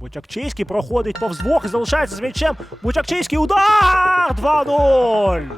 Бучакчийський проходить повз двох і залишається з м'ячем. Бучакчийський удар! 2-0!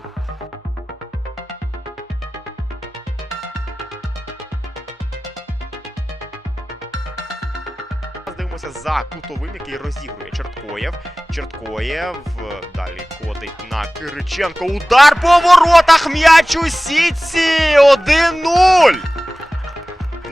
Дивимося за кутовим, який розігрує Черткоєв. Черткоєв е, далі котить на Кириченко. Удар по воротах! М'яч у сітці! 1-0!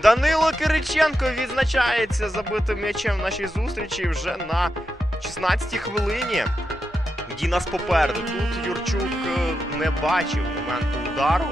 Данило Кириченко відзначається забитим м'ячем в нашій зустрічі вже на 16-й хвилині. Дінас попереду. Тут Юрчук е, не бачив моменту удару.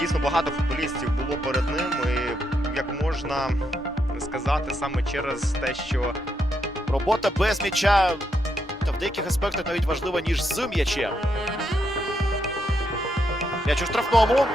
Дійсно багато футболістів було перед ним. І як можна сказати, саме через те, що Робота без м'яча та в деяких аспектах навіть важлива, ніж з м'ячем. М'яч у штрафному.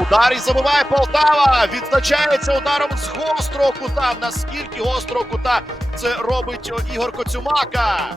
Удар і забиває Полтава. Відзначається ударом з гострого кута. Наскільки гострого кута це робить Ігор Коцюмака.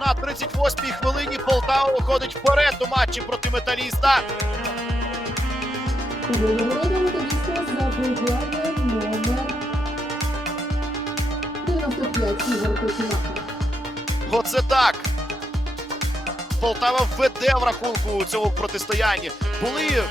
На 38-й хвилині Полтава виходить вперед у матчі проти металіста. Володимира Металіста забиває номер 95 Ігор Кочумака. Оце так. Полтава веде в рахунку у цьому протистоянні. Були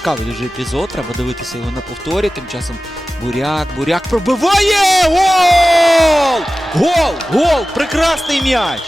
Цікавий дуже епізод, треба дивитися його на повторі. Тим часом Буряк, Буряк пробиває! Гол! Гол! Гол! Прекрасний м'яч!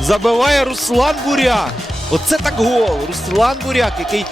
Забиває Руслан Буряк. Оце так гол! Руслан Буряк, який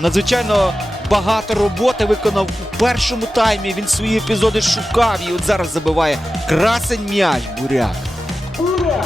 надзвичайно багато роботи виконав у першому таймі. Він свої епізоди шукав і от зараз забиває красень м'яч Буряк.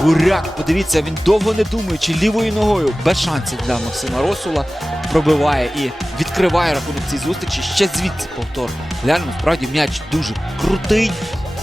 Буряк, подивіться, він довго не думаючи лівою ногою, без шансів для Максима Росула, пробиває і відкриває рахунок цій зустрічі. Ще звідси повтор. Гляньмо, справді м'яч дуже крутий.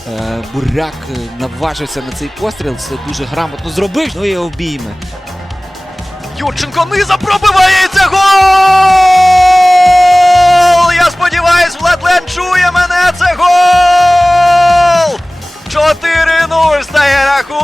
Е, Буряк е, наважився на цей постріл, все дуже грамотно зробив. Ну і обійме. Юрченко низа пробиває і це гол!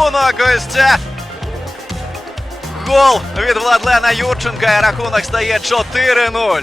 Рахунок. Ось. Гол від Владлена Юрченка. І рахунок стає 4-0.